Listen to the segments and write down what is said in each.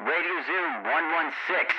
Radio Zoom 116.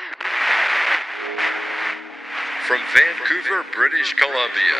From Vancouver, British Columbia.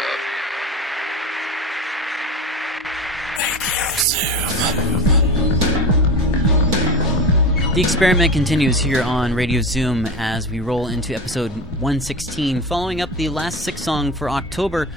The experiment continues here on Radio Zoom as we roll into episode 116, following up the last six song for October.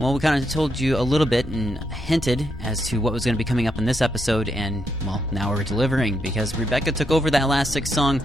Well, we kind of told you a little bit and hinted as to what was going to be coming up in this episode, and well, now we're delivering because Rebecca took over that last six song,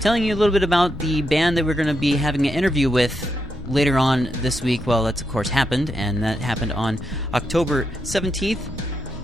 telling you a little bit about the band that we're going to be having an interview with later on this week. Well, that's of course happened, and that happened on October 17th.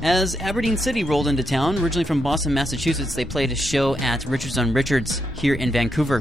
As Aberdeen City rolled into town, originally from Boston, Massachusetts, they played a show at Richards on Richards here in Vancouver.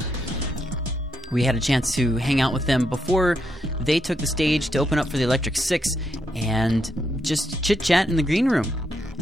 We had a chance to hang out with them before they took the stage to open up for the Electric Six and just chit chat in the green room.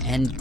And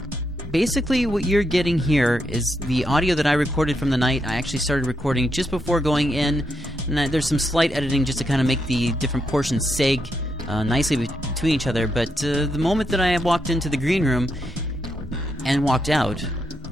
basically, what you're getting here is the audio that I recorded from the night. I actually started recording just before going in, and there's some slight editing just to kind of make the different portions sag uh, nicely between each other. But uh, the moment that I walked into the green room and walked out,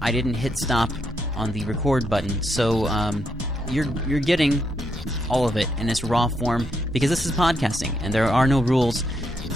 I didn't hit stop on the record button. So um, you're you're getting all of it in its raw form because this is podcasting and there are no rules.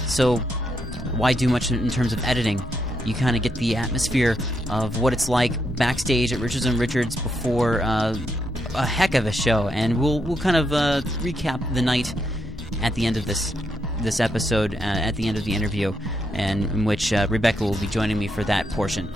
So why do much in terms of editing? You kind of get the atmosphere of what it's like backstage at Richards on Richards before uh, a heck of a show, and we'll we'll kind of uh, recap the night at the end of this this episode uh, at the end of the interview, and in which uh, Rebecca will be joining me for that portion.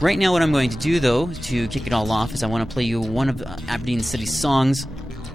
Right now, what I'm going to do, though, to kick it all off, is I want to play you one of uh, Aberdeen City's songs,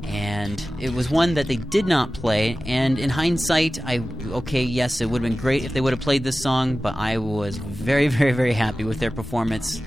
and it was one that they did not play. And in hindsight, I okay, yes, it would have been great if they would have played this song, but I was very, very, very happy with their performance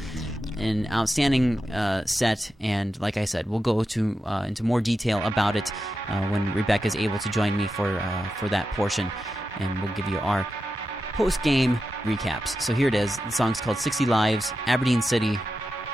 an outstanding uh, set, and like I said, we'll go to uh, into more detail about it uh, when Rebecca is able to join me for uh, for that portion, and we'll give you our post game recaps. So here it is. The song's called "60 Lives," Aberdeen City.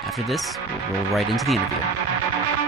After this, we'll roll right into the interview.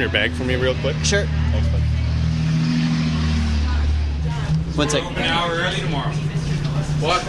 Your bag for me real quick. Sure. Thanks, bud. One sec. An hour early tomorrow. What?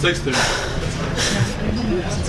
Six thirty.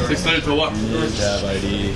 Six thirty to what? Tab ID.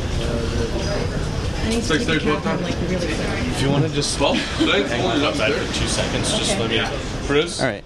Six thirty to what time? If you want to just Well, hang on outside for two seconds, just let me. Bruce. All right.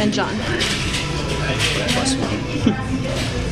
And John.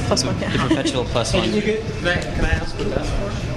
Plus one, yeah. Perpetual plus one. Can I ask?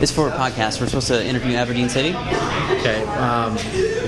It's for a podcast. We're supposed to interview Aberdeen City. Okay, um,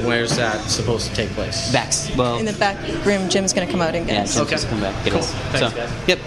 where's that supposed to take place? Backs. Well, In the back room, Jim's gonna come out and get yeah, us. Jim's just come back. Get Cool. us. Thanks, so, guys. Yep.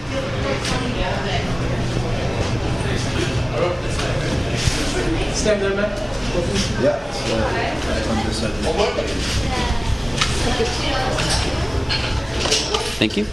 Thank you.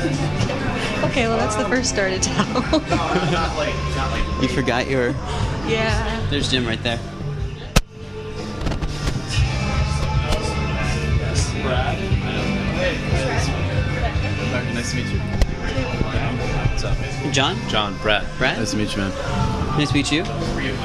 Okay, well that's the first story to tell. You forgot your. yeah. There's Jim right there. Nice to meet you. What's up? John? John, Brett. Brett? Nice to meet you, man. Nice to meet you.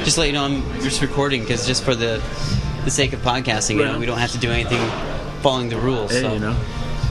Just to let you know, I'm just recording because just for the the sake of podcasting, you know, we don't have to do anything following the rules. Hey, so you know.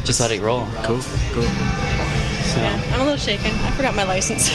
just let it roll. Cool, cool. So, Yeah, I'm a little shaken. I forgot my license.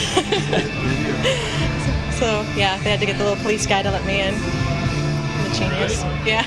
so yeah, they had to get the little police guy to let me in. The genius. Yeah.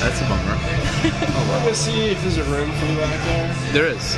That's a bummer. Oh, i Let's see if there's a room for you back there. There is.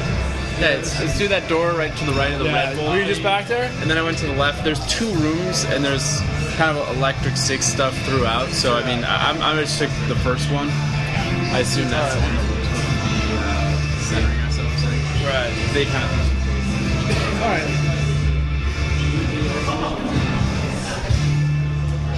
Yeah, it's, it's through that door right to the right of the Red Bull. Were you just back there? And then I went to the left. There's two rooms, and there's kind of electric six stuff throughout. So I mean, I- I'm I'm gonna stick the first one. I assume that's ourselves in. Right. They kind of. All right.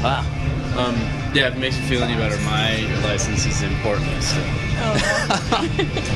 wow. Um, yeah, if it makes you feel any better, my license is in Portland still. Oh.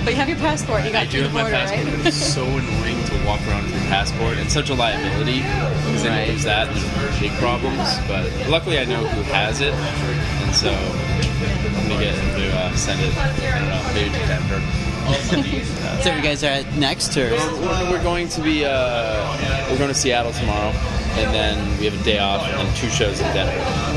but you have your passport. You got I do the have my border, passport, right? but it's so annoying to walk around with your passport It's such a liability because then Right. you lose that and there's big problems. But luckily, I know who has it, and so I'm gonna get him to uh, send it. I don't know, maybe to Denver. So you guys are at next, or We're, we're going to be uh, we're going to Seattle tomorrow, and then we have a day off, and then two shows in Denver.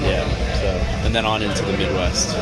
Yeah, so and then on into the Midwest.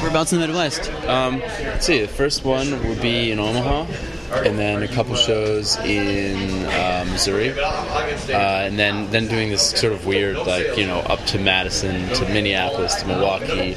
whereabouts in the Midwest? Um, let's see. The first one would be in Omaha, and then a couple shows in uh, Missouri, uh, and then then doing this sort of weird, like you know, up to Madison, to Minneapolis, to Milwaukee,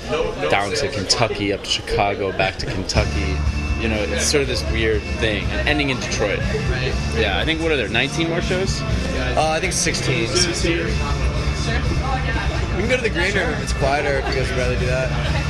down to Kentucky, up to Chicago, back to Kentucky. You know, it's sort of this weird thing, and ending in Detroit. Yeah, I think what are there? 19 more shows? Uh, I think 16. We can go to the green room if it's quieter if you guys would rather do that.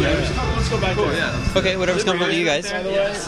Let's go back there. Yeah. Okay, whatever's comfortable to you guys.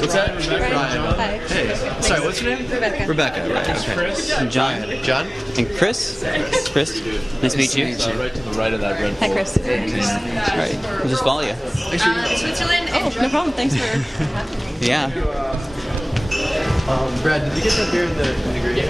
What's that? Hi. Hey, sorry, what's your name? Rebecca. Rebecca, right? Okay. And John John? and Chris. Chris, nice to meet you. Uh, right to the right of that red Hi, bull. Chris. All right, we'll just follow you. Oh, no problem. Thanks for. Yeah. Um, Brad, did you get that beer in the in the green?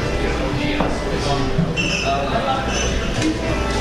Oh,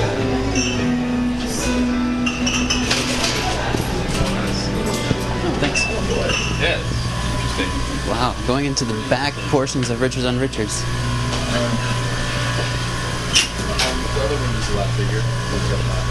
thanks. Yeah. Interesting. Wow, going into the back portions of Richards on Richards. The other one is a lot bigger. Wow.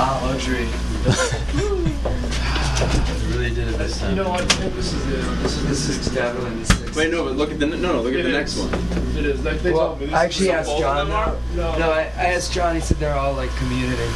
Ah, luxury. really did it this time. You know what? This is it. This is the sixth definitely the sixth. Wait, no, but look at the no, no, look at It the is. next one. It is. Like, they Well, told me. This I actually asked John. No, No. I, I asked John. He said they're all like community.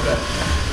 Okay.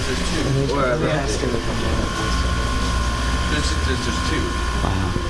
There's two. Or I asked him to come down. There's, there's, there's two. Wow. You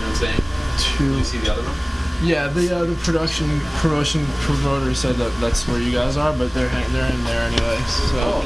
know what I'm saying? Two. You see the other one? Yeah, the uh, the production promotion promoter said that that's where you guys are, but they're hang- they're in there anyway. So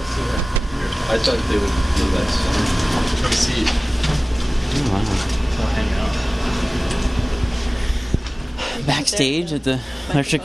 I thought they would do that. Come see. Backstage at the electric.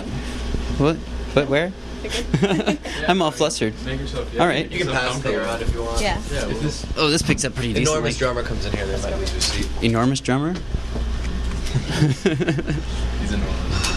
What? But where? I'm all flustered. Make yourself. All right. You can pass the around if you want. Yeah. Yeah. Well, this. Oh, this picks up pretty Enormous decently. drummer comes in here. There might be two seats. Enormous drummer. He's enormous.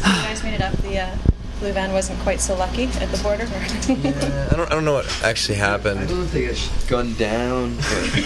So you guys made it up. The uh, blue van wasn't quite so lucky at the border. Yeah, I don't. I don't know what actually happened. I don't know if they got gunned down.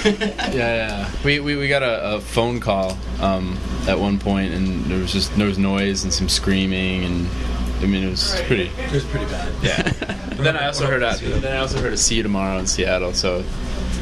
yeah, yeah. We, we, we got a, a phone call um, at one point, and there was just there was noise and some screaming, and I mean it was pretty. It was pretty bad. Yeah. But then I also heard a, then I also heard a see you tomorrow in Seattle, so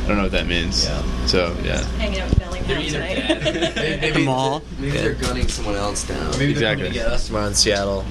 I don't know what that means. Yeah. So yeah. Hanging out with Bellingham tonight. Maybe, The mall. Maybe they're gunning someone else down. Maybe Exactly. they're coming to get us tomorrow in Seattle.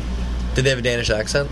Did they have a Danish accent?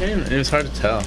It was hard to tell.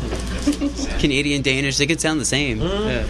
Canadian Danish, they could sound the same. Yeah.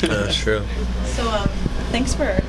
That's true. so um, thanks for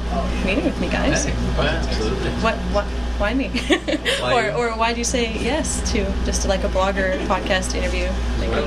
meeting with me, guys. absolutely. What? What? Why me? or, or why do you say yes to just like a blogger podcast interview?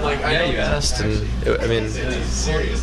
Like, yeah, you asked, and it, I mean, serious.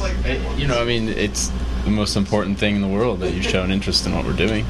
You know, I mean, it's the most important thing in the world that you show an interest in what we're doing,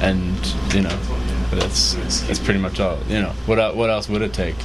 and you know, that's that's pretty much all. You know, what el- what else would it take?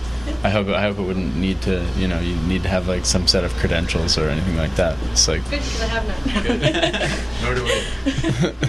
I hope I hope it wouldn't need to. You know, you need to have like some set of credentials or anything like that. It's like Good, because I have none. Nor do we.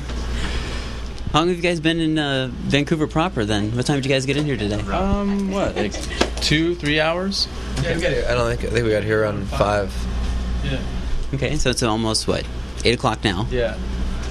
How long have you guys been in uh, Vancouver proper then? What time did you guys get in here today? um what like two three hours. yeah, we got here. I don't think I think we got here around five. Yeah. Okay, so it's almost what? 8 o'clock now. Yeah.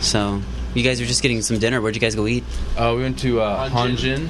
So you guys were just getting some dinner. Where'd you guys go eat? Uh, we went to uh, Hanjin.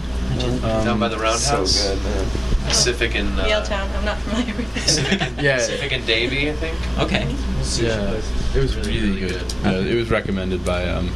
Um, Down by the roundhouse. So good, man. Pacific and uh, Yaletown. I'm not familiar with it. Pacific and, Yeah. Pacific and Davie, I think. Okay. Yeah, it was really, Really good. good. Uh, it was recommended by um,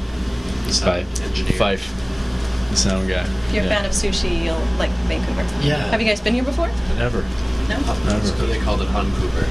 by Sound engineer. Fife, the sound guy. If you're a fan of sushi, you'll like Vancouver. Yeah. Have you guys been here before? Never. No. Never. So they called it Vancouver.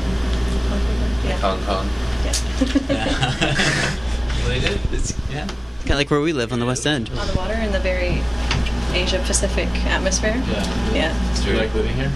Yeah. Hong Kong. yeah. Well, they did. It's, yeah. Kind of like where we live on the West End. On the water in the very Asia Pacific atmosphere. Yeah. Yeah. Do you like living here?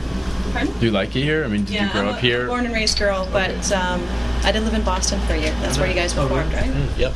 Pardon? Do you like it here? I mean, did yeah, you grow I'm up here? born and raised girl, but um, I did live in Boston for a year. That's where you guys Oh, performed, right? Yep.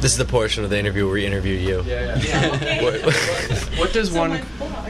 This is the portion of the interview where we interview you. Yeah, yeah. Okay. What- What does So one.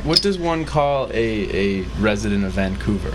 What does one call a, a resident of Vancouver?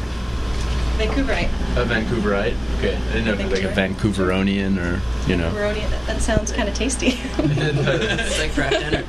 Vancouverite. A Vancouverite. Okay, I didn't know if it was like a Vancouveronian or you know. Barodian. That, that sounds kind of tasty. It's like craft dinner.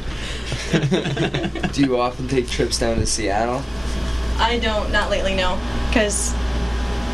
Do you often take trips down to Seattle? I don't, not lately, no, because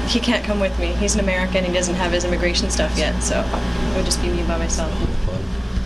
he can't come with me. He's an American. He doesn't have his immigration stuff yet, so it would just be me by myself.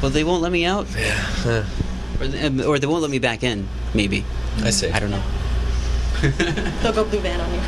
Well, they won't let me out, Yeah. or or they won't let me back in. Maybe. I see. I don't know. They'll go blue van on you.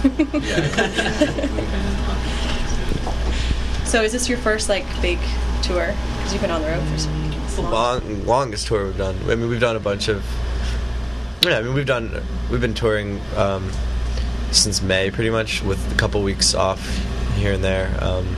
so is this your first like big tour? Because you've been on the road for so long. long, longest tour we've done. I mean, we've done a bunch of. Yeah, I mean, we've done. We've been touring um, since May, pretty much, with a couple weeks off here and there. Um,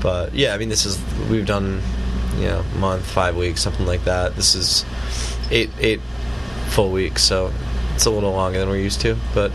but yeah, I mean, this is we've done, you know, month, five weeks, something like that. This is eight eight full weeks, so it's a little longer than we're used to, but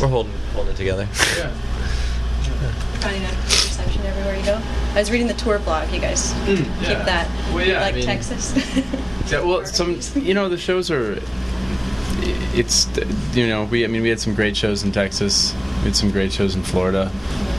we're holding holding it together. Finding a good reception everywhere you go. I was reading the tour blog. You guys hmm, keep yeah. that. Well, yeah, I like mean- Texas. Yeah, well, some you know the shows are. It's you know we I mean we had some great shows in Texas, we had some great shows in Florida,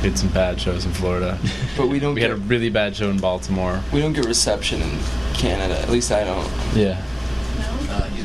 We had some bad shows in Florida. But we don't We get had a really bad show in Baltimore. we don't get reception in Canada. At least I don't. Yeah.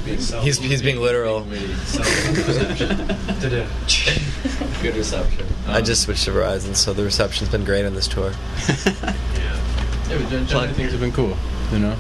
He's he's being literal. Good reception. I just switched to Verizon, so the reception's been great on this tour. Yeah, but gen- generally things have been cool. You know,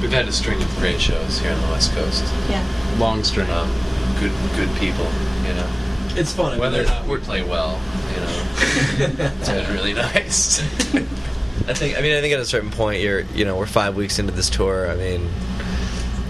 We've had a string of great shows here on the West Coast. Yeah. long string. Um, good, good people. You know, It's fun. whether or not we play well, you know, it's been really nice. I think. I mean, I think at a certain point, you're. You know, we're five weeks into this tour. I mean,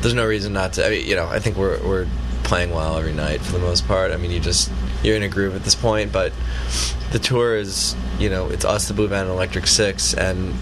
there's no reason not to. I mean, you know, I think we're we're playing well every night for the most part. I mean, you just you're in a groove at this point. But the tour is, you know, it's us, the Blue Van, and Electric Six, and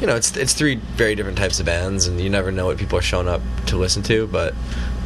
you know, it's it's three very different types of bands, and you never know what people are showing up to listen to. But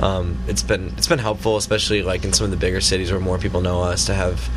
um, it's been it's been helpful, especially like in some of the bigger cities where more people know us, to have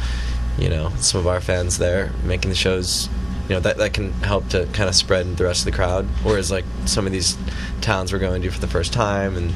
you know some of our fans there making the shows. You know that that can help to kind of spread the rest of the crowd. Whereas like some of these towns we're going to for the first time, and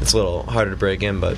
it's a little harder to break in. But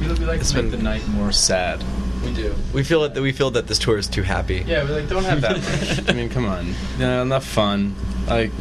We, we like It's to make been- the night more sad. we do. we feel that we feel that this tour is too happy. Yeah, we like don't have that much. I mean, come on, you know, enough fun. Like,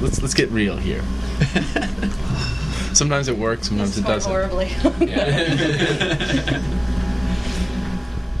let's let's get real here. sometimes it works, sometimes it doesn't. horribly.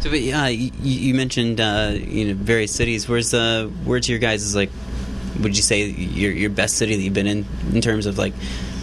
So, but, uh, you, you mentioned uh, you know various cities. Where's uh, where's your guys' is like? Would you say your your best city that you've been in in terms of like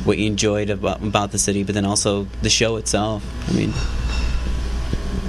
what you enjoyed about, about the city, but then also the show itself? I mean,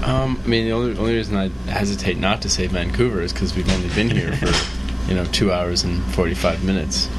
Um, I mean, the only only reason I hesitate not to say Vancouver is because we've only been here for you know two hours and forty five minutes.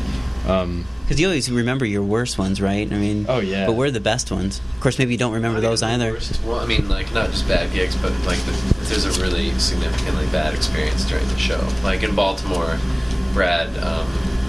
Um, because you always remember your worst ones, right? I mean, Oh, yeah. But we're the best ones. Of course, maybe you don't remember those either. Well, I mean, like not just bad gigs, but like the, if there's a really significantly bad experience during the show. Like in Baltimore, Brad um,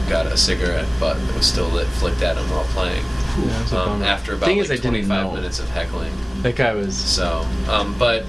got a cigarette butt that was still lit, flicked at him while playing. Yeah, it was a um, after about Thing like is, I didn't 25 minutes of heckling. that guy was So, um, but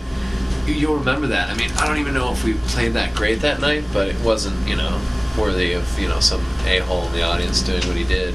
you, you'll remember that. I mean, I don't even know if we played that great that night, but it wasn't, you know, worthy of you know some a hole in the audience doing what he did.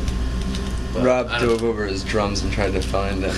But Rob dove over his drums and tried to find them.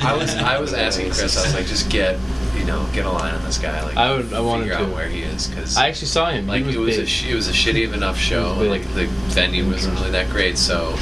I was I was asking Chris. I was like, just get you know get a line on this guy. Like I would- I wanted figure to. out where he is because I actually saw him. He like was it was a big. sh- it was a shitty enough show. big. Like the venue wasn't really that great. So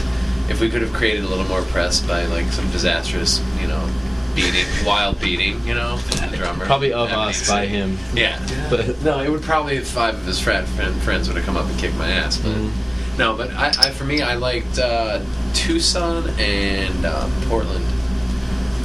if we could have created a little more press by like some disastrous you know beating, wild beating, you know, the drummer Probably of that'd us by insane. him. Yeah, But- no, it would probably five of his friend, friend, friends would have come up and kicked my ass. But Mhm. no, but I, I for me, I liked uh, Tucson and uh, Portland,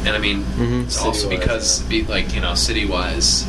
and I mean Mhm. it's also City-wise, because be, like you know city wise,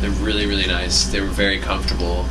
they're really really nice. They were very comfortable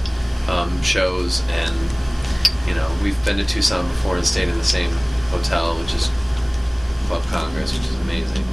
um, shows, and you know we've been to Tucson before and stayed in the same hotel, which is Club Congress, which is amazing.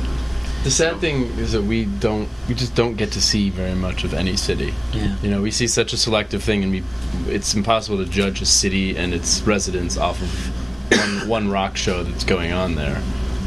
The sad thing is that we don't, we just don't get to see very much of any city. Yeah. You know, we see such a selective thing, and we, it's impossible to judge a city and its residents off of one, one rock show that's going on there.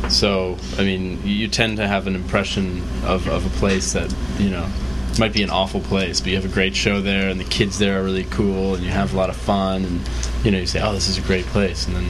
So, I mean, you tend to have an impression of, of a place that, you know, might be an awful place, but you have a great show there, and the kids there are really cool, and you have a lot of fun, and, you know, you say, oh, this is a great place, and then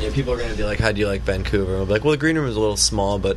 Yeah, people are going to be like, "How do you like Vancouver?" And we'll be like, "Well, the green room was a little small, but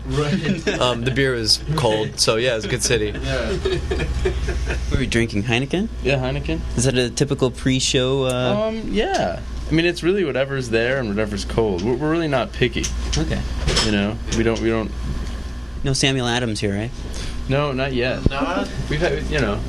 um, the beer was cold, so yeah, it's a good city." Were we drinking Heineken? Yeah, Heineken. Is that a typical pre-show? Uh, Um, yeah. I mean, it's really whatever's there and whatever's cold. We're, we're really not picky. okay. You know, we don't, we don't. No Samuel Adams here, right? No, not yet. Not, We've had, you know,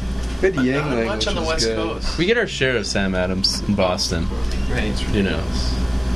Good not Yuengling, much on the West good. Coast. we get our share of Sam Adams in Boston. Right. You know,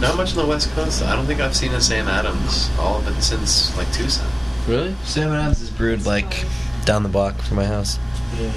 Not much on the West Coast. I don't think I've seen a Sam Adams all of it since like Tucson. really? Sam Adams is brewed like down the block from my house. Yeah.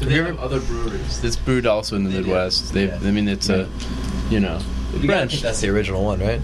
Have you ever other breweries? It's brewed also in the Midwest. They, I mean, it's a, you know, You think that's the original one, right?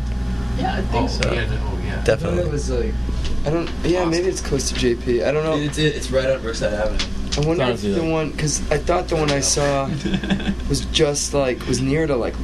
Yeah, I think oh, Yeah, no, oh, yeah. Definitely. It was like, I don't. Yeah, maybe it's close to JP. I don't know. It's, it's right on Brookside Avenue. I wonder if honestly the like- one because I thought the one I saw was just like was near to like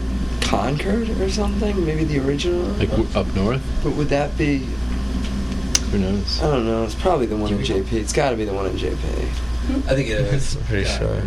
Concord or something. Maybe the original. Like w- up north. but would that be? Who knows? I don't know. It's probably the one in JP. It's got to be the one in JP. I think it is. I'm pretty sure.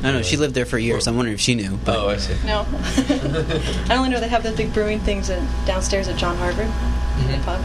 I don't know. She lived there for years. I'm wondering if she knew. But Oh, I see. No. I only know they have those big brewing things at, downstairs at John Harvard. Mm-hmm. The pub.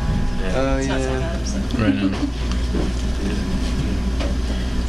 Oh It's not oh, yeah. Adams. Right now.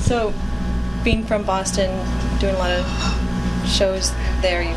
So, being from Boston, doing a lot of shows there. You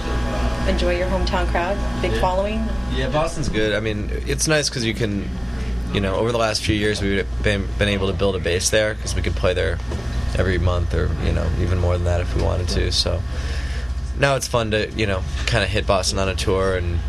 enjoy your hometown crowd, big following. Yeah, Boston's good. I mean, it's nice because you can, you know, over the last few years we've been been able to build a base there because we could play there every month or you know even more than that if we wanted to. So now it's fun to you know kind of hit Boston on a tour and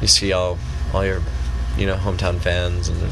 you see all all your you know hometown fans and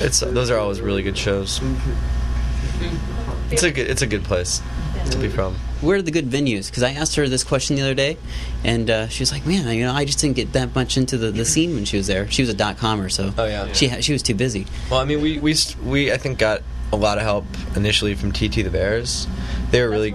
it's those are always really good shows. Mm-hmm. It's a good it's a good place to be from. Where are the good venues? Because I asked her this question the other day, and uh, she was like, "Man, you know, I just didn't get that much into the, the scene when she was there. She was a dot comer, so Oh, yeah. she ha- she was too busy." Well, I mean, we we st- we I think got a lot of help initially from TT the Bears. They were really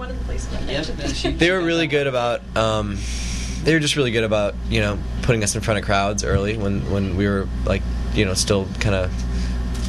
they were really good about um, they were just really good about you know putting us in front of crowds early when when we were like you know still kind of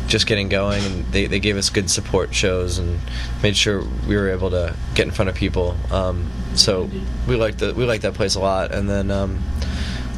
just getting going and they, they gave us good support shows and made sure we were able to get in front of people um, so we liked the we liked that place a lot and then um,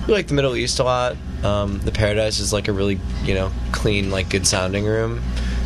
we like the Middle East a lot um, the Paradise is like a really you know clean like good sounding room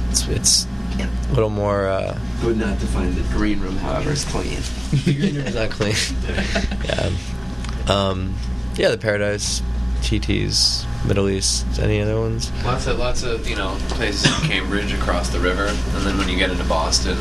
it's it's a little more uh, Would not define the green room, however, is clean. not clean. yeah. Um, yeah, the Paradise, TT's, Middle East, any other ones? Lots of lots of you know places in Cambridge across the river, and then when you get into Boston,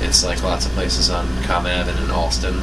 it's like lots of places on Comm Ave and in Allston.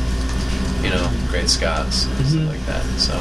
You know, Great Scots, and stuff like that. So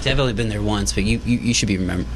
See, I've only been there once, but you you, you should be remember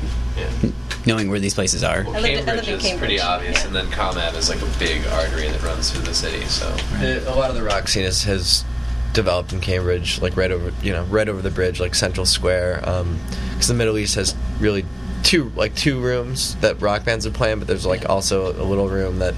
knowing where these places are. well, I lived- I lived Cambridge is pretty obvious, yeah. and then Comm Ave is like a big artery that runs through the city. So Uh, A lot of the rock scene has, has developed in Cambridge, like right over, you know, right over the bridge, like Central Square. Because the Middle East has really two, like two rooms that rock bands would play in, but there's like also a little room that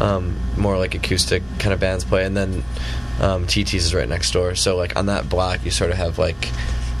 um, more like acoustic kind of bands play, and then um, TT's is right next door. So like on that block, you sort of have like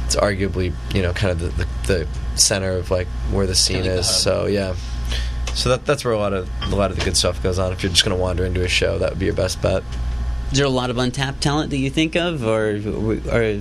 it's arguably you know kind of the, the, the center of like where the scene the is. hub. So yeah. So that, that's where a lot of a lot of the good stuff goes on. If you're just going to wander into a show, that would be your best bet. Is there a lot of untapped talent that you think of, or are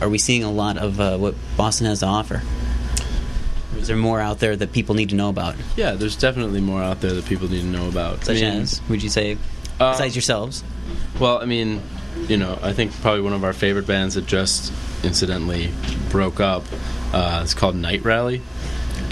are we seeing a lot of uh, what Boston has to offer? Or is there more out there that people need to know about? Yeah, there's definitely more out there that people need to know about. Such I mean, as, would you say, uh, besides yourselves? Well, I mean, you know, I think probably one of our favorite bands that just incidentally broke up. Uh, it's called Night Rally,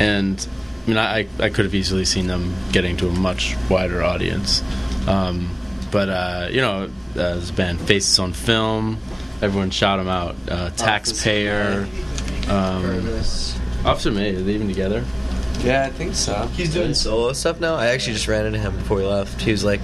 and I mean, I, I could have easily seen them getting to a much wider audience. Um, but uh, you know, uh, this band Faces on Film, everyone shout them out. Uh, Taxpayer, um, Officer May, are they even together? Yeah, I think so. He's doing solo stuff now. I actually just ran into him before we left. He was like,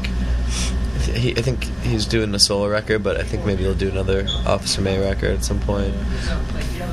he, I think he's doing a solo record, but I think maybe he'll do another Officer May record at some point.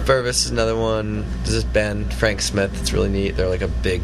Vervis is another one. There's this band Frank Smith. It's really neat. They're like a big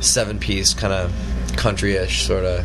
seven-piece kind of country-ish sort of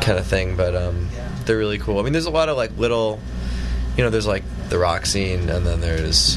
kind of thing, but um, they're really cool. I mean, there's a lot of like little, you know, there's like the rock scene, and then there's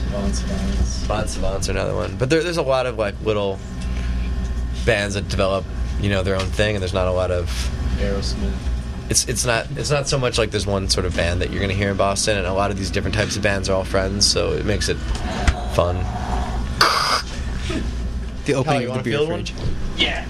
Bon Savant's another one. But there, there's a lot of like little bands that develop, you know, their own thing, and there's not a lot of Aerosmith. It's it's not it's not so much like there's one sort of band that you're gonna hear in Boston, and a lot of these different types of bands are all friends, so it makes it fun. The opening you of the wanna beer feel one? Yeah.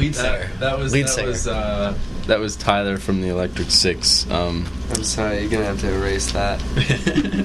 Lead That, that was Lead that singer. was uh, that was Tyler from the Electric Six. Um, I'm sorry, you're gonna have to erase that.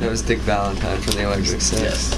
that was Dick Valentine from the Electric Six.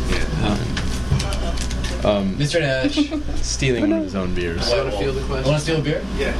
um, Mr. Nash. stealing one of his own beers. I want to feel the question? Want to steal a beer? Yeah.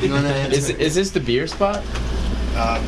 You wanna? Is is this the beer spot? Uh,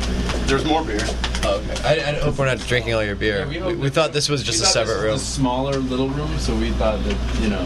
there's more beer. Oh, okay. I, I hope we're not drinking all your beer. we, we thought this was just a separate room. A smaller little room, so we thought that you know,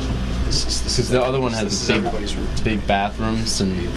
because the other one has This big, big bathrooms and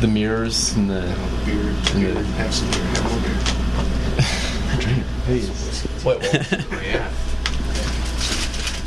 the mirrors and the. Beer, beer, have some beer, have more beer. Please. Wait, well, yeah.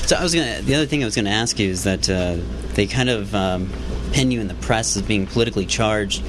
So I was gonna. The other thing I was gonna ask you is that uh, they kind of um, pin you in the press as being politically charged,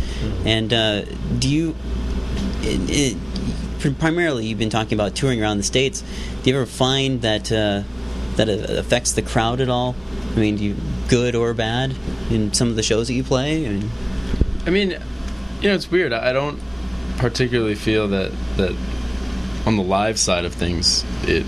and uh, do you? It, it, primarily, you've been talking about touring around the states. Do you ever find that uh, that affects the crowd at all? I mean, do you good or bad in some of the shows that you play? I mean, I mean, you know, it's weird. I don't particularly feel that that on the live side of things, it.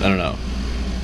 I don't know.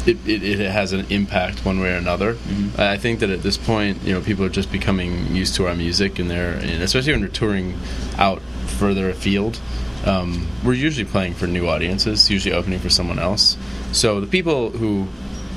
it, it, it has an impact one way or another. I think that at this point, you know, people are just becoming used to our music, and they're, and especially when we're touring out further afield, um, we're usually playing for new audiences, usually opening for someone else. So the people who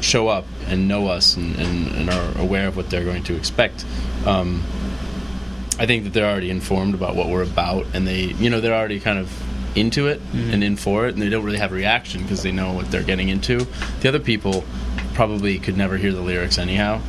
show up and know us and, and, and are aware of what they're going to expect. Um, I think that they're already informed about what we're about, and they, you know, they're already kind of into it and in for it, and they don't really have a reaction because they know what they're getting into. The other people probably could never hear the lyrics anyhow,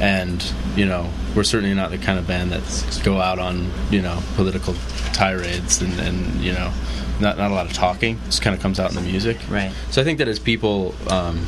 and you know, we're certainly not the kind of band that go out on you know political tirades and, and you know, not not a lot of talking. Just kind of comes out in the music, right? So I think that as people um,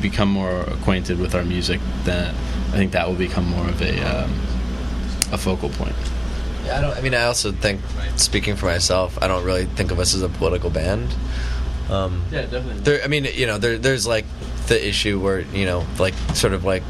become more acquainted with our music, then I think that will become more of a um, a focal point. Yeah, I don't. I mean, I also think, speaking for myself, I don't really think of us as a political band. Um, Yeah, definitely. There, I mean, you know, there, there's like the issue where you know, like sort of like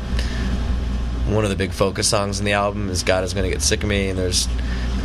one of the big focus songs in the album is "God is going to get sick of me," and there's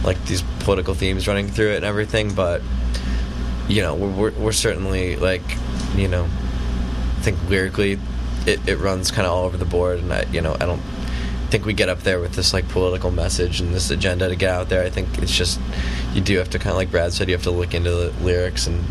like these political themes running through it and everything. But you know, we're we're, we're certainly like, you know, I think lyrically, it, it runs kind of all over the board, and I, you know, I don't think we get up there with this like political message and this agenda to get out there. I think it's just you do have to kind of like Brad said, you have to look into the lyrics and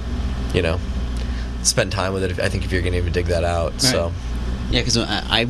you know spend time with it. I think if you're going to even dig that out, so Yeah, because I, I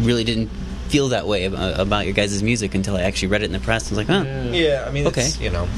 really didn't feel that way about, uh, about your guys' music until I actually read it in the press. I was like, oh, yeah. I mean, okay, it's, you know,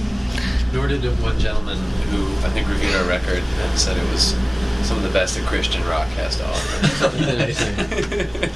Nor did one gentleman who I think reviewed our record and said it was some of the best that Christian rock has to offer.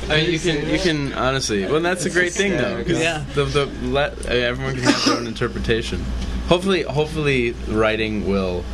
I mean, you can you can honestly. Well, that's a great thing though, because Yeah. the the let, I mean, everyone can have their own interpretation. Hopefully, hopefully, writing will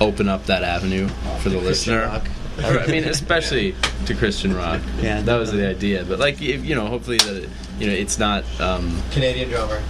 open up that avenue for the Christian listener. rock. I mean, especially to Christian rock. Yeah, that was the idea. But like, if, you know, hopefully that it, you know it's not um, Canadian drummer.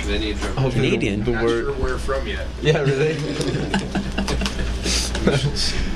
Canadian drummer. Hopefully the- Canadian? The, Not word. sure where from yet. Yeah, really.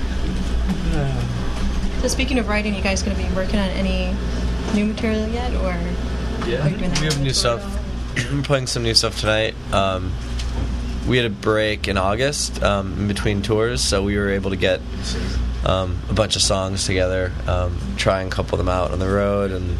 So speaking of writing, you guys going to be working on any new material yet, or Yeah, are you we have new stuff. We're playing some new stuff tonight. Um, we had a break in August um, in between tours, so we were able to get um, a bunch of songs together, um, try and couple them out on the road, and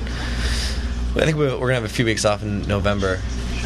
I think we- we're gonna have a few weeks off in November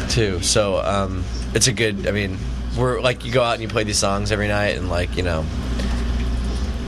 too. So um, it's a good. I mean, we're like you go out and you play these songs every night, and like you know.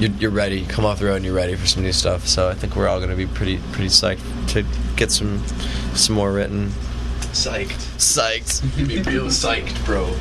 You're, you're ready. Come off the road and you're ready for some new stuff. So I think we're all going to be pretty pretty psyched to get some some more written. Psyched. Psyched. You made me real psyched, bro.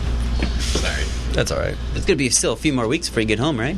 Sorry. That's all right. It's gonna be still a few more weeks before you get home, right?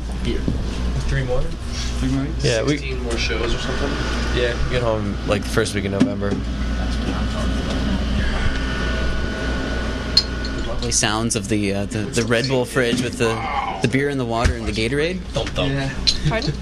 Three more. Three more weeks. Yeah, we 16 more shows or something. yeah we get home like the first week in November. Lovely sounds of the, uh, the the Red Bull fridge with the the beer and the water and the Gatorade. Yeah. Pardon?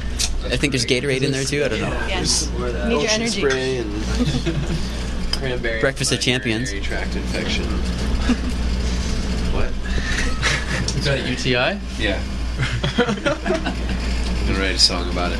I think there's Gatorade in there too. I don't know. Yes. Need your energy. Spray and cranberry. Breakfast of champions. Tract infection. what? Is that UTI? Yeah. I'm gonna write a song about it.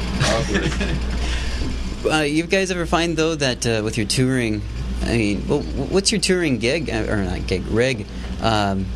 Uh, you guys ever find though that uh, with your touring, I mean, well, what's your touring gig uh, or not gig rig? Um,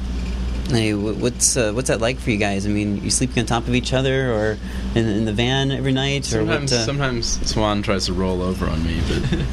hey, what's uh, what's that like for you guys? I mean, you sleeping on top of each other or in, in the van every night, or Sometimes, what? Uh, sometimes Swan tries to roll over on me, but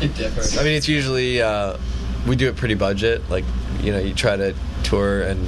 It differs. I mean, it's usually uh, we do it pretty budget. Like you know, you try to tour and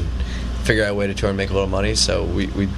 figure out a way to tour and make a little money. So we, we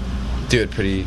do it pretty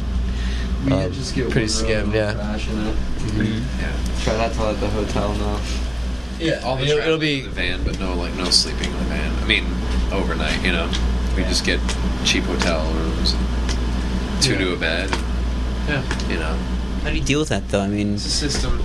We um, just get pretty one skimmed. Yeah. crash in it. Yeah. Try not to let the hotel know. Yeah, All the it'll, it'll be in the van, but no like no sleeping in the van. I mean, overnight. You know, we just get cheap hotel rooms, and two Yeah. to a bed. Yeah. You know, how do you deal with that though? I mean, it's a system.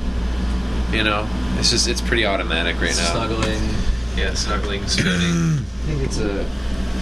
You know, it's just it's pretty automatic right now. Snuggling. Yeah, snuggling, spinning. I think it's a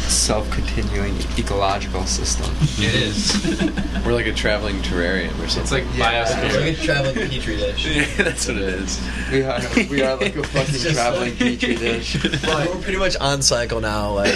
self-continuing ecological system. It is. We're like a traveling terrarium or something. It's like biosphere. We're like a traveling petri dish. yeah, that's what it is. We are we are like a fucking traveling like- petri dish. But we're pretty much on cycle now. Like,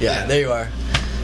yeah, there you are.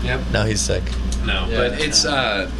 Yep. Now he's sick. No, Yeah. but it's uh,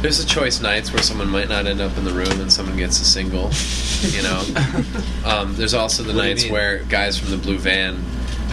there's a choice nights where someone might not end up in the room and someone gets a single. You know, um, there's also the What nights where guys from the blue van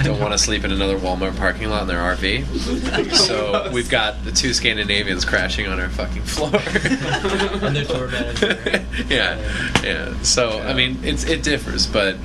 don't want to sleep in another Walmart parking lot in their RV. So we've got the two Scandinavians crashing on our fucking floor. and their tour manager. yeah, yeah. So I mean, it's it differs, but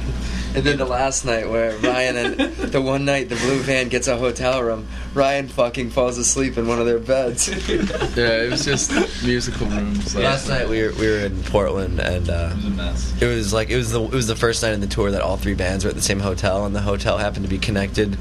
And then the last night where Ryan and the one night the blue van gets a hotel room, Ryan fucking falls asleep in one of their beds. Yeah, it was just musical rooms. like- Last night we were we were in Portland and uh, It was a mess. it was like it was the it was the first night in the tour that all three bands were at the same hotel and the hotel happened to be connected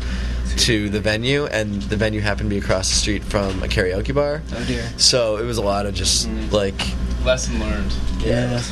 to the venue and the venue happened to be across the street from a karaoke bar. Oh dear. So it was a lot of just like Lesson learned. yeah. It's,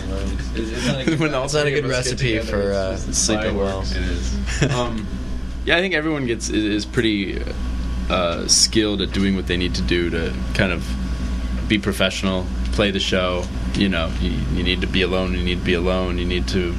it's not a good, When all It's not a good of us get recipe for, uh, sleeping well. It is. um, yeah, I think everyone gets is, is pretty uh, skilled at doing what they need to do to kind of be professional, play the show. You know, you, you need to be alone. You need to be alone. You need to,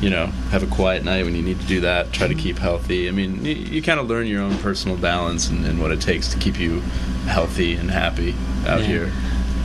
you know, have a quiet night when you need to do that. Try to keep healthy. I mean, you, you kind of learn your own personal balance and, and what it takes to keep you healthy and happy out Yeah. here.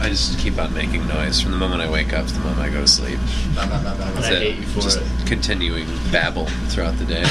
I just keep on making noise from the moment I wake up to the moment I go to sleep. That's I hate you for just it. continuing babble throughout the day.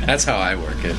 That's how I work it.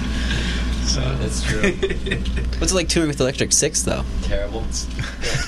So That's true. What's it like touring with Electric Six though? Terrible. it's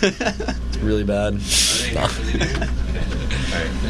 really bad.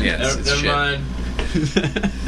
Yeah, it's, it's shit.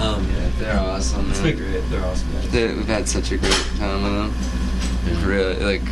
Um, yeah, they're awesome. It's man. been great. They're awesome guys. They- We've had such a great time with them. Really, like,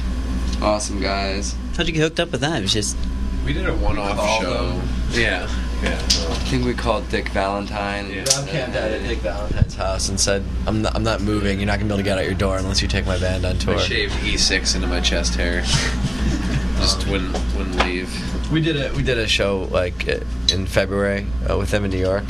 awesome guys. How'd you get hooked up with that? It was just We did a one-off show. them. Yeah, yeah. I think we called Dick Valentine. Yeah. Rob camped out at Dick Valentine's house and said, "I'm not, I'm not moving. You're not gonna be able to get out your door unless you take my band on tour." I shaved E6 into my chest hair. Just wouldn't wouldn't leave. We did a we did a show like uh, in February uh, with them in New York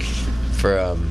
for um,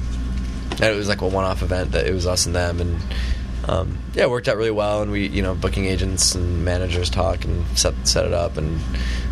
and it was like a one-off event that it was us and them and um, yeah, it worked out really well and we you know booking agents and managers talk and set set it up and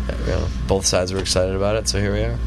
you know both sides were excited about it so here we are.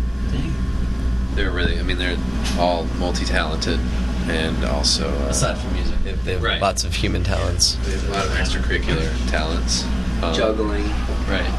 They're really. I mean, they're all multi-talented and also uh, Aside from music, they, they have Right. lots of human talents. they have a lot of extracurricular talents. Um, Juggling. Right.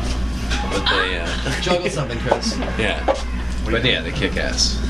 But they. Uh, Juggle something, Chris. yeah. But yeah, they kick ass.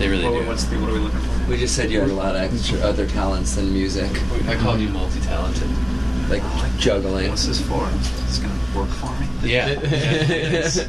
They really do. the, what are we looking for? We just said you had a lot of extra other talents than music, I called you multi-talented. like juggling. What's this for? It's gonna work for me. Yeah. It's-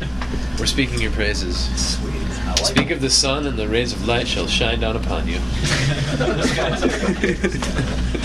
We're speaking your praises. Sweet. Like Speak of the sun, and the rays of light shall shine down upon you.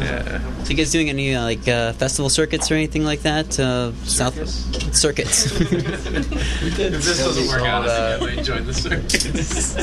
yeah. So you guys doing any uh, like uh, festival circuits or anything like that? Uh, South circuits. We did. If this doesn't work out, I think I might join the circus.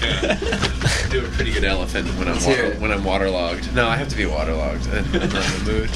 I do a pretty good elephant when I'm water, when I'm waterlogged. No, I have to be waterlogged. I'm not in the mood.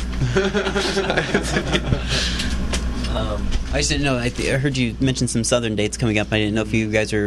um, I just didn't know. I, th- I heard you mention some southern dates coming up. I didn't know if you guys are.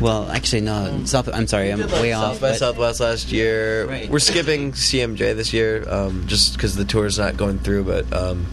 Well, actually, no. South. I'm sorry. I'm We did, like, way South off. South by but- Southwest last year. Right. We're skipping CMJ this year, um, just because the tour's not going through. But um,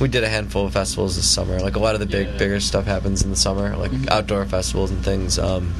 we did a handful of festivals this summer. Like a lot of the big, Yeah. bigger stuff happens in the summer, like Mhm. outdoor festivals and things. Um,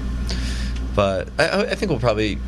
but I, I I think we'll probably,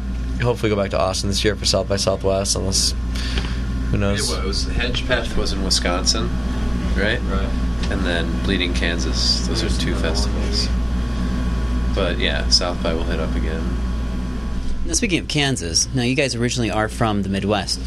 hopefully, go back to Austin this year for South by Southwest, unless who knows. It knows. was Hedgepeth was in Wisconsin, right? Right. And then Bleeding Kansas. Those are two festivals. But yeah, South by will hit up again. Now, speaking of Kansas, now you guys originally are from the Midwest,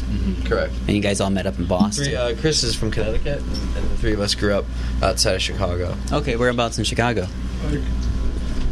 Correct. and you guys all met up in Boston. Three, uh, Chris is from Connecticut, and, and the three of us grew up outside of Chicago. Okay, whereabouts in Chicago?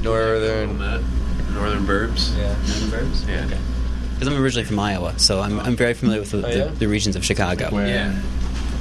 Northern. Northern Burbs. Yeah. Northern Burbs? Yeah. Because I'm originally from Iowa, so I'm, I'm very familiar with the, Oh, the, the regions of Chicago. Where, Yeah.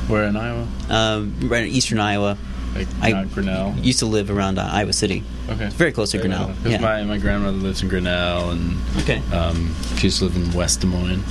where in Iowa? Um, right in eastern Iowa. Like I Grinnell. Used to live around uh, Iowa City. Okay. It's very close to Grinnell. Because Yeah. my, my grandmother lives in Grinnell, and Okay. um, she used to live in West Des Moines.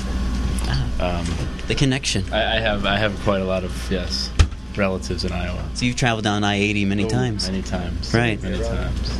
Um, The connection. I, I have I have quite a lot of yes relatives in Iowa. So you've traveled down I-80 many Oh, times. Many times. Right. Many times.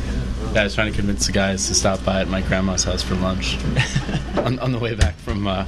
Yeah, I was trying to convince the guys to stop by at my grandma's house for lunch on, on the way back from uh,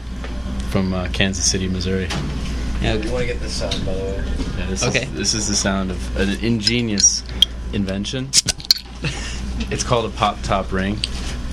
from uh, Kansas City, Missouri. Yeah, You want to get this sound, by the way? Yeah, this Okay. Is, this is the sound of an ingenious invention. it's called a pop top ring.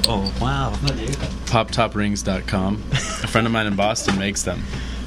Oh, wow. PopTopRings.com. a friend of mine in Boston makes them.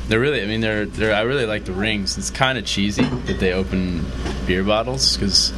They're really, I mean, they're, they're. I really like the rings. It's kind of cheesy that they open beer bottles because,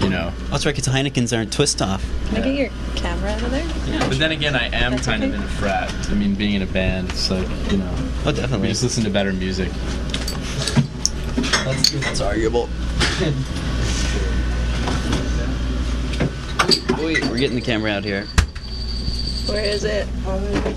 you know. That's right, because Heineken's aren't twist off. Can I get your camera out of there? But then again, I am That's kind okay. of in a frat. I mean, being in a band, it's like you know. Oh, definitely. We just listen to better music. That's, that's arguable. Wait, we're getting the camera out here. Where is it?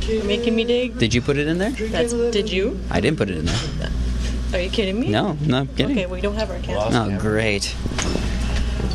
You're making me dig. Did you put it in there? That's, did you? I didn't put it in there. Are you kidding me? No, I'm not kidding. Okay, we don't have our camera. Oh, great.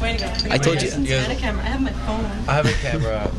Way to go. I told you. I had a camera. I have my phone. I have a camera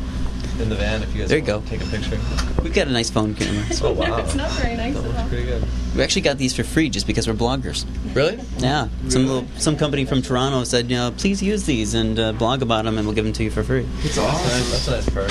in the van if you guys There you want to take a picture. We've got a nice phone camera. Oh, wow. it's not very nice at all. Pretty good. We actually got these for free just because we're bloggers. Really? Yeah. Some little some company from Toronto said, you know, please use these and uh, blog about them, and we'll give them to you for free. It's awesome. That's a nice perk.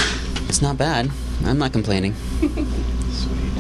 It's not bad. I'm not complaining. Sweet.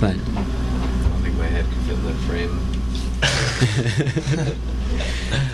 But I don't think my head can fit in that frame.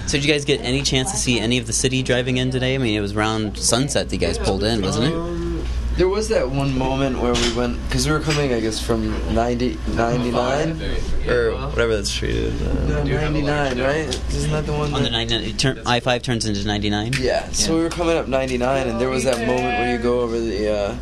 So did you guys get any chance to see any of the city driving in today? I mean, it was around sunset that you guys pulled in, wasn't it? Um, there was that one moment where we went because we were coming, I guess, from 90, 99 Or whatever that street is. No, Uh, 99, right? Isn't that the one? On the that- 99, it turn, I-5 turns into 99. Yeah. So we were coming up 99, and there was that moment where you go over the uh,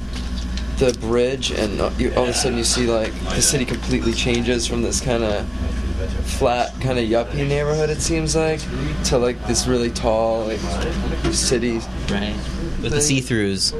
the bridge, and uh, you, all of a sudden you see like the city completely changes from this kind of flat, kind of yuppie neighborhood. It seems like to like this really tall like city. Right. With the see-throughs,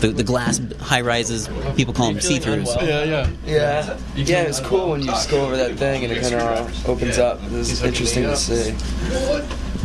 the the glass high rises. People call them see-throughs. Yeah, yeah. Yeah, yeah, it's cool when you just go over that thing and it kind of opens up. It's interesting to see.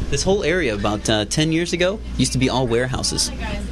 This whole area, about uh, 10 years ago, used to be all warehouses.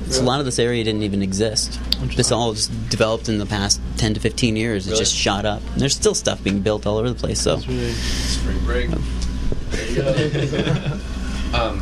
So a lot of this area didn't even exist. This all just developed in the past 10 to 15 years. It just shot up. And there's still stuff being built all over the place. So Spring break. um,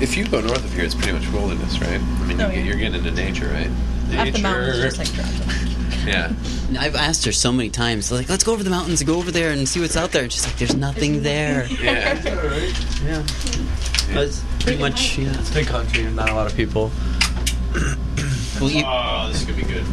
if you go north of here, it's pretty much wilderness, right? I mean, Oh, you, yeah. you're getting into nature, right? Up the mountains, just like Toronto. Yeah. I've asked her so many times, like, let's go over the mountains and go over there and see what's out there. And she's like, there's nothing there. Yeah. Yeah. But it's pretty much, yeah. It's a big country, not a lot of people. Well, you, Oh, this is gonna be good.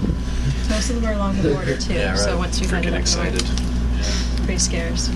Most of them are along the border too. Yeah, right. So once you head Freaking up excited. north, pretty scarce.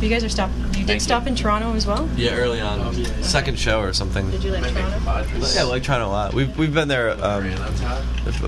You guys are stop. You did stop in Toronto as well. Yeah, early on. Second show or something. Did you like Toronto? Yeah, we like Toronto a lot. We've we've been there um,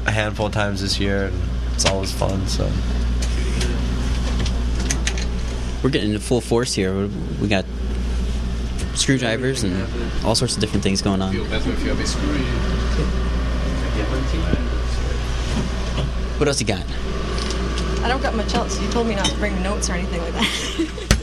a handful of times this year, and it's always fun. So we're getting into full force here. We- We got screwdrivers and all sorts of different things going on. What feel be else you got? I don't got much else. You told me not to bring notes or anything like that.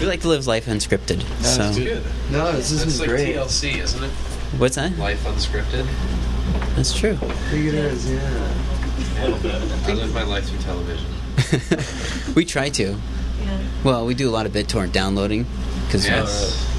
We like to live life unscripted. So good. No, this That's is like great. TLC, isn't it? what's that? Life unscripted. That's true. I think it is. Yeah. I live my life through television. we try to. yeah. Well, we do a lot of BitTorrent downloading because Yes.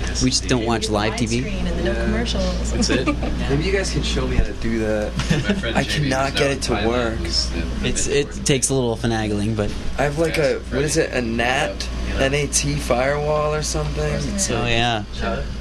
Yes, we just don't watch live TV. Widescreen and the no commercials. That's it. Maybe you guys can show me how to do that. I cannot get it to work. was the- the It's it takes a little finagling, but I have like a what is it? A NAT, NAT firewall or something. So oh yeah,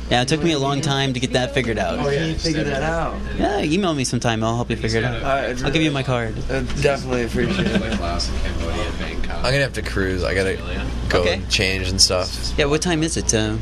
yeah. It took me a long time to get that figured out. Oh, yeah, you figure that out. Yeah, email me sometime. I'll help you figure it out. I'll give you my card. I definitely appreciate it. like Laos and Cambodia and Bangkok. I'm gonna have to cruise. I gotta go Okay. and change and stuff. Yeah, what time is it? Uh,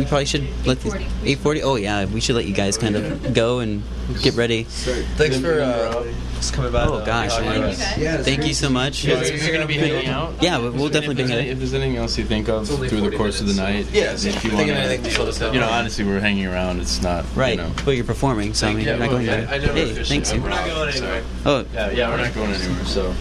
we probably should let eight forty. Oh yeah, we should let you guys kind of go and get ready. Thanks for uh, just coming by. Oh the- gosh, man. Yeah, thank you so much. Yeah, you're gonna be hanging out. Yeah, we'll we'll definitely be hanging. there's, any- it. if there's anything else you think of through the course of the night, Yeah, if you think want of anything, just let us know. you know, honestly, we're hanging around. It's not Right, You know. but you're performing, so I mean, Yeah, you're not going I, I anywhere. never Hey, officially thanks. went off, sorry. Oh, Yeah, yeah, we're not going anywhere. So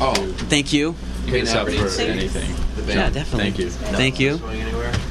Oh, thank you. hit us up for anything. Yeah, definitely. Thank you. Thank you.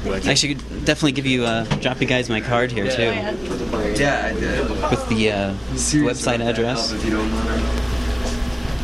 Going anywhere? I should definitely give you, uh, drop you guys my card here too, Yeah, I did. with the uh, website address. If you don't mind.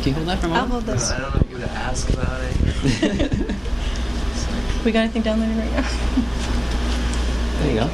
Can you hold that for a I'll moment? hold this. I don't know if you're gonna ask about it. We got anything downloaded right now? There you go.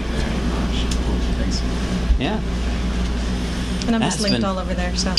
Yeah, And I'm just Aspen. linked all over there, so.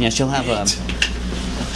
yeah. She'll have a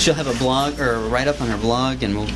she'll have a blog or write up on her blog, and we'll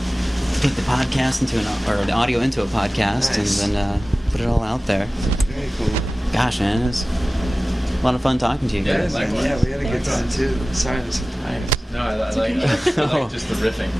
put the podcast into an or the audio into a podcast, Nice. and then uh, put it all out there. Very cool. Gosh, man, it was a lot of fun talking to you Yeah, guys. man, yeah, we had a good time too. Sorry, I'm so tired. No, I, I like, I like just the riffing.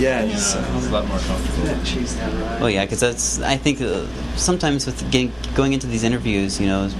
Yeah, You know, just, it's a lot more comfortable. Chase that ride. Well, yeah, because that's. I think uh, sometimes with getting going into these interviews, you know,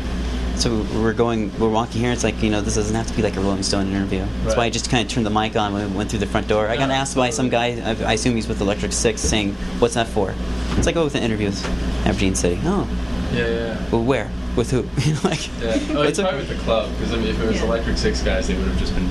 so we're going, we're walking here. It's like you know, this doesn't have to be like a Rolling Stone interview. That's Right. why I just kind of turned the mic on when we went through the front door. I got asked by some guy. I, I assume he's with Electric Six, saying, "What's that for?" It's like, "Oh, with an interview with Aberdeen City." Oh, Yeah, yeah. well, where? With who? Like, Yeah. Oh, what's it's up? probably with the club because I mean, if it was Yeah. Electric Six guys, they would have just been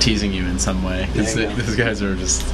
teasing you in some way. 'Cause Yeah, they- those guys are just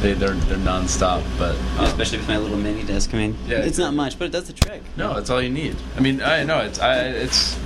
they they're they're nonstop. But um, Especially with my little mini disc. I mean, Yeah, it's not much, but it does the trick. no, that's all you need. I mean, I know it's I it's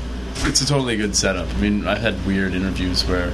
it's a totally good setup. I mean, I've had weird interviews where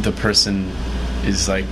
the person is like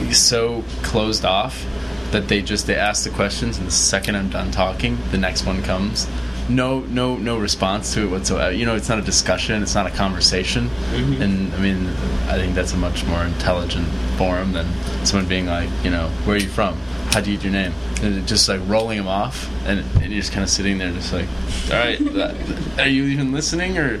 so closed off that they just they ask the questions and the second I'm done talking, the next one comes. No, no, no response to it whatsoever. You know, it's not a discussion. It's not a conversation. Mm-hmm. And I mean, I think that's a much more intelligent forum than someone being like, you know, where are you from? How do you eat your name? And it just like rolling them off, and, and you're just kind of sitting there, just like, all right, that, are you even listening or?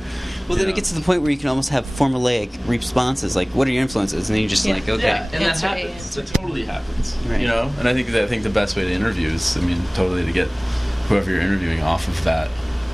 Well, then it gets to the point where you can almost have formulaic responses, like, "What are your influences?" And then you're just Yeah. like, "Okay." Yeah, and that Answer A, happens. That totally happens. Right. You know, and I think that I think the best way to interview is, I mean, totally to get whoever you're interviewing off of that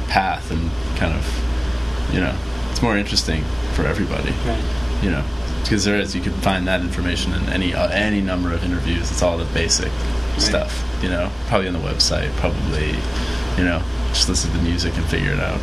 path and kind of, you know, it's more interesting for everybody. Right. You know, because there is you can find that information in any uh, any number of interviews. It's all the basic stuff. You know, probably on the website. Probably, you know, just listen to the music and figure it out.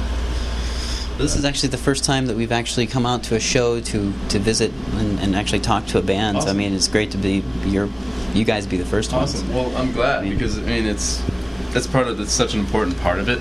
This is actually the first time that we've actually come out to a show to, to visit and, and actually talk to a band. So, I mean, it's great to be your you guys be the first ones. Awesome. Well, I'm glad because I mean it's that's part of that's such an important part of it.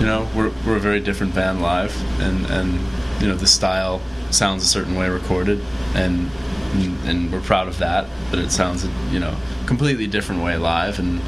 You know, we're we're a very different band live, and and you know the style sounds a certain way recorded, and and, and we're proud of that. But it sounds you know completely different way live, and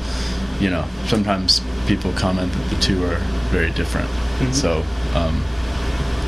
you know sometimes people comment that the two are very different. So, um,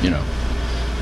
you know.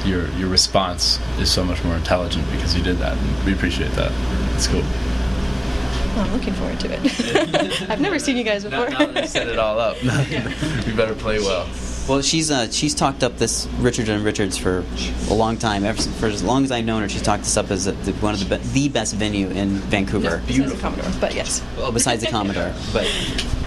Your, your response is so much more intelligent because you did that, and we appreciate that. It's cool. Well, I'm looking forward to it. I've never seen you guys before. Now, now that you set it all up, you better play well. Well, she's uh, she's talked up this Richards on Richards for a long time. Ever since, for as long as I've known her, she's talked this up as the, the, one of the be- the best venue in Vancouver. Besides the Commodore, but yes. Well, besides the Commodore, but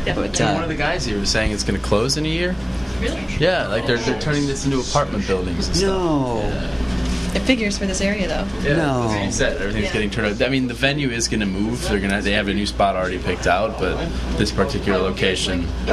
but And one uh, of the guys here was saying it's going to close in a year. Really? Yeah, like they're, they're turning this into apartment buildings. And stuff. No, It figures for this area, though. Yeah, No. that's what he said. Everything's Yeah. getting turned out. I mean, the venue is going to move. They're going to. They have a new spot already picked out, but this particular location. I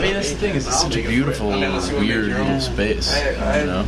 mean, that's the thing. Is it's such a beautiful, weird little space. You know.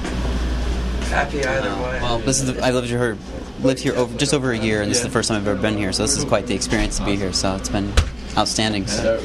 Happy either way. well, this is the, I lived here lived here over just over a year, and this is the first time I've ever been here. So this is quite the experience to be here. So it's been outstanding. So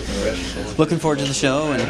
looking forward to the show and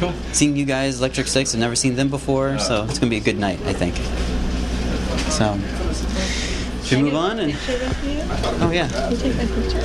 Cool. seeing you guys, Electric Six. I've never seen them before, so it's gonna be a good night, I think. So should we move on? And oh yeah, You take that picture.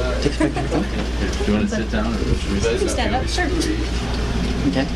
Do you want to sit down, or should we sit Stand up, sure. okay.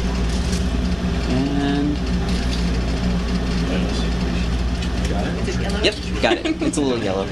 And yep, got it. It's a little yellow.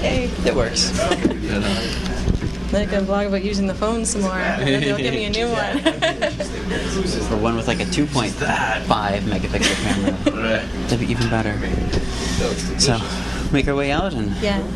Hey, It works. then I can vlog about using the phone some more. Maybe they'll give me a new one. For one with like a 2.5 megapixel camera, that'd be even better. So make our way out and yeah.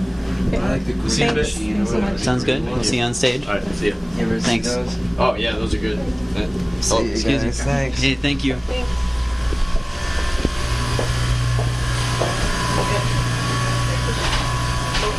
We'll see you in a bit. Thanks. Thanks so Sounds good. We'll see you on stage. All right. See you. Thanks. Oh yeah, those are good. See oh, you excuse me. Thanks. Hey, thank you.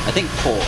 I think pull.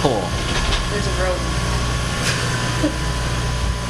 Pull. There's a rope.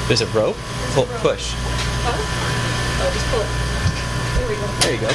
There's a rope? Pull, push. Oh, just pull it. There we go. There you go.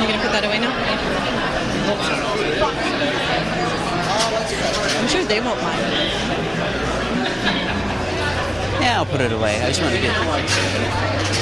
You gonna put that away now? I'm sure they won't mind. Yeah, I'll put it away. I just want to get.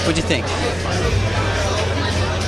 What'd you think?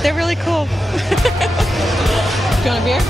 They're really cool. Do you want a beer?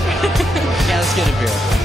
Yeah, let's get a beer.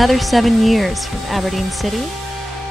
Another seven years from Aberdeen City,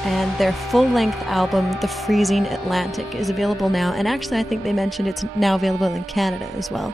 and their full-length album, "The Freezing Atlantic," is available now. And actually, I think they mentioned it's now available in Canada as well.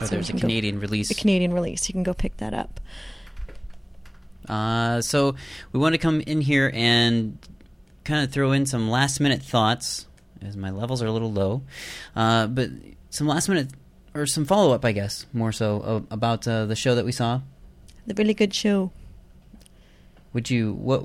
Oh, So there's a can go- Canadian release. The Canadian release. You can go pick that up. Uh, so we want to come in here and kind of throw in some last minute thoughts, as my levels are a little low. Uh, but some last minute or some follow up, I guess, more so uh, about uh, the show that we saw. The really good show. Would you what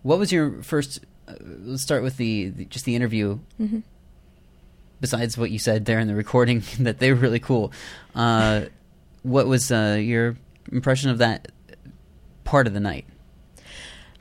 what was your first? Uh, let's start with the, the just the interview. Mhm. Besides what you said there in the recording, that they were really cool. Uh, what was uh, your impression of that part of the night?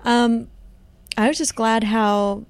Um, I was just glad how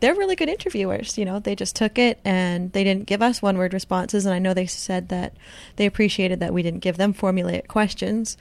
they're really good interviewers. You know, they just took it and they didn't give us one word responses. And I know they said that they appreciated that we didn't give them formulaic questions.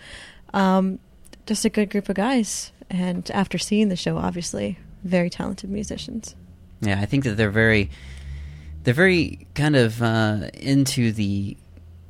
Um, just a good group of guys. And after seeing the show, obviously, very talented musicians. Yeah, I think that they're very, they're very kind of uh, into the,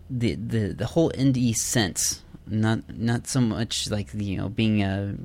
the the the whole indie sense. Not not so much like you know being a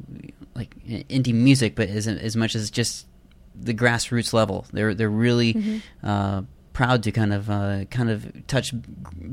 like indie music, but as as much as just the grassroots level. They're they're really Mhm. uh, proud to kind of uh, kind of touch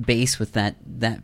base with that that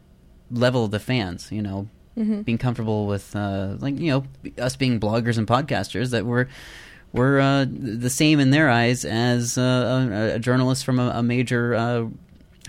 level of the fans. You know, Mhm. being comfortable with uh, like you know us being bloggers and podcasters that we're we're uh, the same in their eyes as uh, a, a journalist from a, a major uh,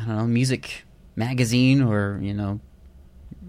I don't know music magazine or you know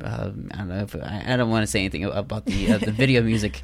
uh, I don't know if, I, I don't want to say anything about the uh, the video music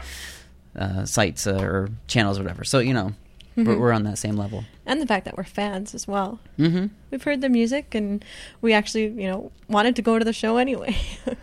uh, sites uh, or channels or whatever. So you know we're, Mhm. we're on that same level. And the fact that we're fans as well. Mhm. We've heard the music and we actually, you know, wanted to go to the show anyway.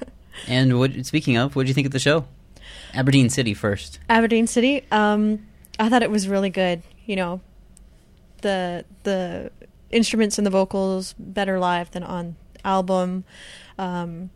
And what speaking of, what did you think of the show? Aberdeen City first. Aberdeen City. Um, I thought it was really good. You know, the the instruments and the vocals better live than on album. Um,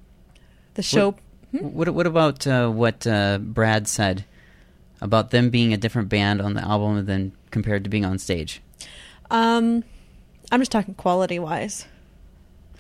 the show. What what, what about uh, what uh, Brad said about them being a different band on the album than compared to being on stage? Um, I'm just talking quality wise.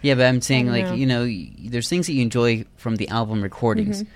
Yeah, but I'm saying like know. you know, there's things that you enjoy from the album recordings, Mhm.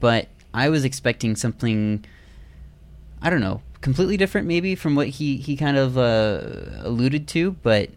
but I was expecting something. I don't know, completely different maybe from what he he kind of uh, alluded to, but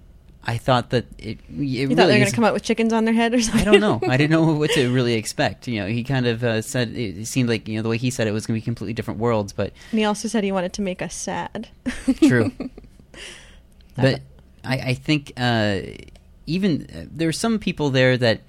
I thought that it. it You really thought they were going to come out with chickens on their head or something? I don't know. I didn't know what to really expect. You know, he kind of uh, said it, it seemed like you know the way he said it was going to be completely different worlds, but And he also said he wanted to make us sad. True. but I, I think uh, even uh, there were some people there that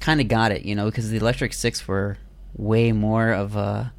kind of got it, you know, because the Electric Six were way more of a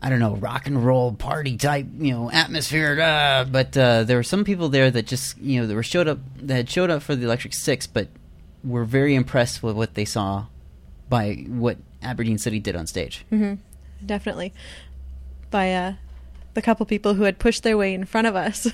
I don't know rock and roll party type, you know, atmosphere. Uh, but uh, there were some people there that just you know that were showed up that had showed up for the Electric Six, but were very impressed with what they saw by what Aberdeen City did on stage. hmm Definitely. By uh, the couple people who had pushed their way in front of us,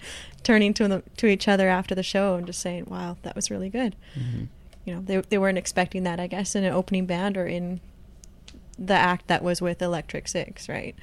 turning to them, to each other after the show and just saying, "Wow, that was really good." Mhm. You know, they they weren't expecting that, I guess, in an opening band or in the act that was with Electric Six, right?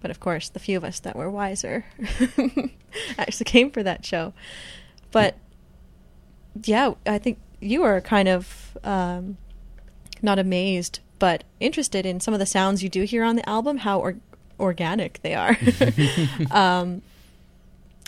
But of course, the few of us that were wiser actually came for that show. But yeah, I think you were kind of um, not amazed, but interested in some of the sounds you do hear on the album, how or- organic they are. um,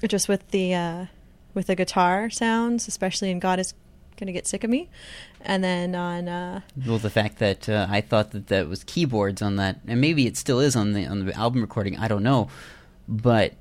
just with the uh, with the guitar sounds, especially in "God Is Gonna Get Sick of Me," and then on uh, Well, the fact that uh, I thought that that was keyboards on that, and maybe it still is on the on the album recording. I don't know, but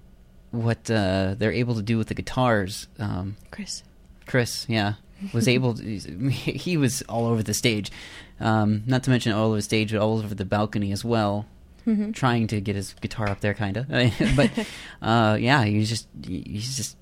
what uh, they're able to do with the guitars, um, Chris. Chris, yeah, was able. To, he was all over the stage. Um, not to mention all over the stage, but all over the balcony as well. Mhm. Trying to get his guitar up there, kind of. but uh, yeah, he's just he's just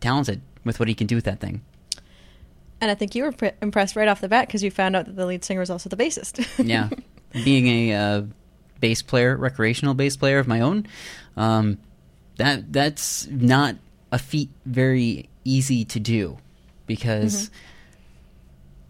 talented with what he can do with that thing. and I think you were pre- impressed right off the bat because you found out that the lead singer was also the bassist. yeah, being a uh, bass player, recreational bass player of my own, um, that that's not a feat very easy to do because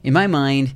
in my mind,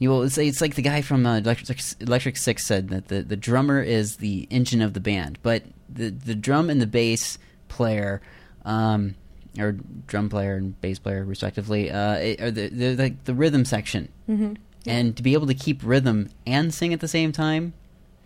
you will say it's like the guy from uh, Electric, Electric Six said that the, the drummer is the engine of the band, but the the drum and the bass player. Um, or drum player and bass player, respectively, uh, are the, they're like the rhythm section Mhm. and to be able to keep rhythm and sing at the same time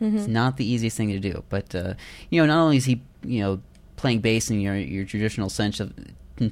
it's Mhm. not the easiest thing to do. But uh, you know, not only is he you know playing bass in your your traditional sense of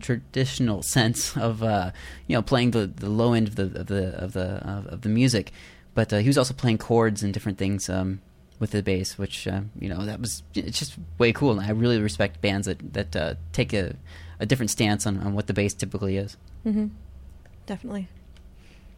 traditional sense of uh, you know playing the, the low end of the of the of the of, of the music, but uh, he was also playing chords and different things um, with the bass, which uh, you know that was it's just way cool. And I really respect bands that that uh, take a, a different stance on, on what the bass typically is. hmm Definitely.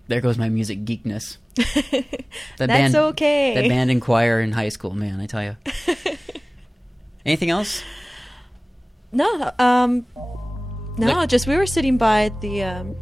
There goes my music geekness. That That's band, okay. That band in choir in high school, man, I tell you. Anything else? No, um, no, Like- just we were sitting by the um,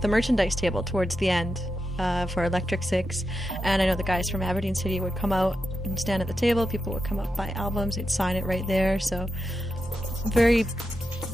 the merchandise table towards the end uh, for Electric Six, and I know the guys from Aberdeen City would come out and stand at the table. People would come up buy albums, they'd sign it right there. So very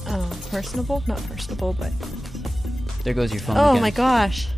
um, personable, not personable, but There goes your phone. oh again. my gosh.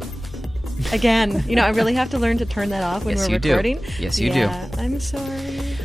Again, you know, I really have to learn to turn that off when Yes, we're you do. recording. Yes, you do. I'm sorry.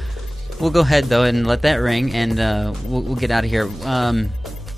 We'll go ahead though and let that ring, and uh, we'll, we'll get out of here. Um,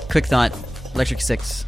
quick thought: Electric Six.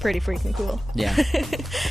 Pretty freaking cool. Yeah.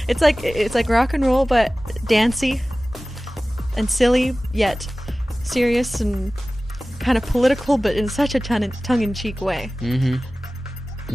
it's like it's like rock and roll, but dancey and silly, yet serious and kind of political, but in such a tongue in cheek way. Mm-hmm.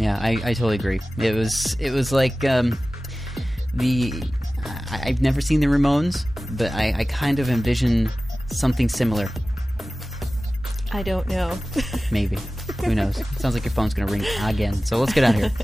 Yeah, I, I totally agree. It was it was like um, the I, I've never seen the Ramones, but I, I kind of envision something similar. I don't know. Maybe. Who knows? It sounds like your phone's going to ring again. So let's get out of here.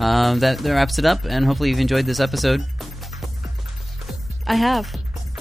Um, that, that wraps it up, and hopefully you've enjoyed this episode. I have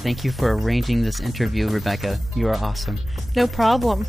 Thank you for arranging this interview, Rebecca. You are awesome. no problem.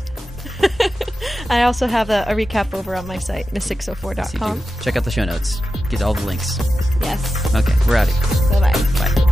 I also have a, a recap over on my site, miss604.com. Check out the show notes. Get all the links. Yes. Okay, we're out of here. Bye bye. Bye.